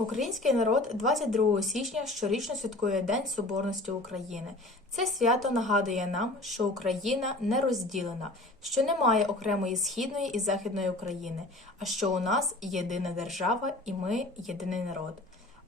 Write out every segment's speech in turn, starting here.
Український народ 22 січня щорічно святкує День Соборності України. Це свято нагадує нам, що Україна не розділена, що немає окремої східної і західної України, а що у нас єдина держава і ми єдиний народ.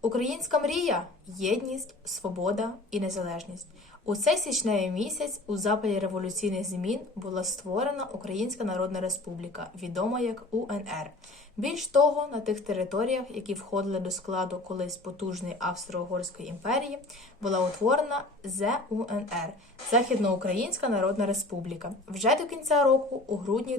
Українська мрія єдність, свобода і незалежність. У цей січневий місяць у запалі революційних змін була створена Українська Народна Республіка, відома як УНР. Більш того, на тих територіях, які входили до складу колись потужної Австро-Угорської імперії, була утворена ЗУНР Західноукраїнська Народна Республіка. Вже до кінця року, у грудні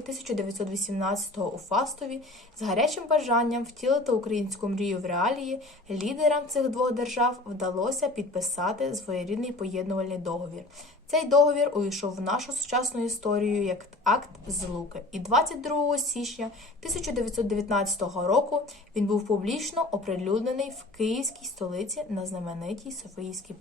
1918-го у Фастові, з гарячим бажанням втілити українську мрію в реалії, лідерам цих двох держав вдалося підписати своєрідний поєднувальний договір. Цей договір увійшов в нашу сучасну історію як акт Злуки, і 22 січня 1919 року він був публічно оприлюднений в київській столиці на знаменитій Софіївській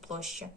площі.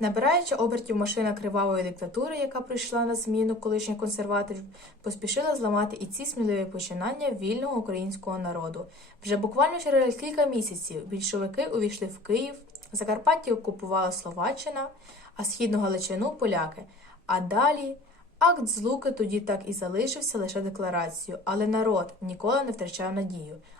Набираючи обертів машина кривавої диктатури, яка прийшла на зміну колишніх консерваторів, поспішила зламати і ці сміливі починання вільного українського народу. Вже буквально через кілька місяців більшовики увійшли в Київ, Закарпаття окупувала Словаччина, а східну Галичину поляки. А далі акт злуки тоді так і залишився лише декларацією, але народ ніколи не втрачав надію,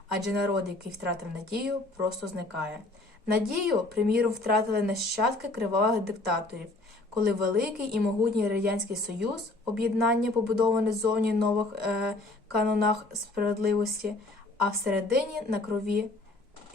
адже народ, який втратив надію, просто зникає. Надію, приміром, втратили нащадки кривавих диктаторів, коли великий і могутній радянський союз, об'єднання побудоване зовні нових е, канонах справедливості, а всередині на крові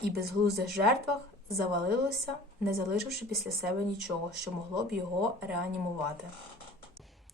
і безглуздих жертвах завалилося, не залишивши після себе нічого, що могло б його реанімувати.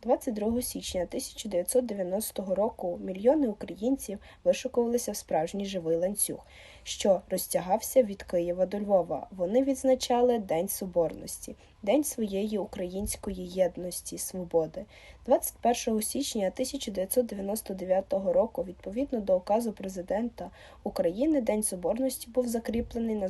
22 січня 1990 року мільйони українців вишукувалися в справжній живий ланцюг, що розтягався від Києва до Львова. Вони відзначали День Соборності, День своєї української єдності, свободи. 21 січня 1999 року, відповідно до указу президента України, День Соборності був закріплений на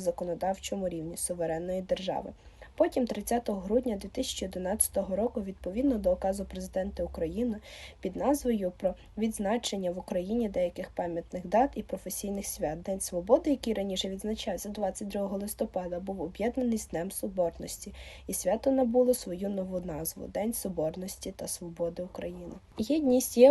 законодавчому рівні суверенної держави. Потім, 30 грудня 2011 року, відповідно до указу президента України під назвою про відзначення в Україні деяких пам'ятних дат і професійних свят День Свободи, який раніше відзначався 22 листопада, був об'єднаний з Днем Соборності, і свято набуло свою нову назву День Соборності та Свободи України. Єдність є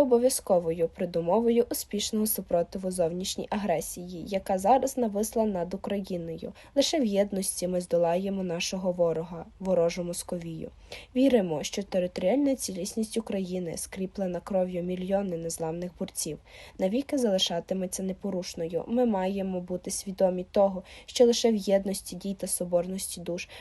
обов'язковою придумовою успішного супротиву зовнішній агресії, яка зараз нависла над Україною. Лише в єдності ми здолаємо нашого ворога ворога, ворожу Московію. Віримо, що територіальна цілісність України, скріплена кров'ю мільйони незламних борців, навіки залишатиметься непорушною. Ми маємо бути свідомі того, що лише в єдності дій та соборності душ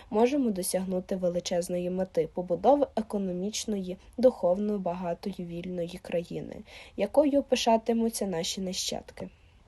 можемо досягнути величезної мети побудови економічної, духовно багатої вільної країни, якою пишатимуться наші нащадки.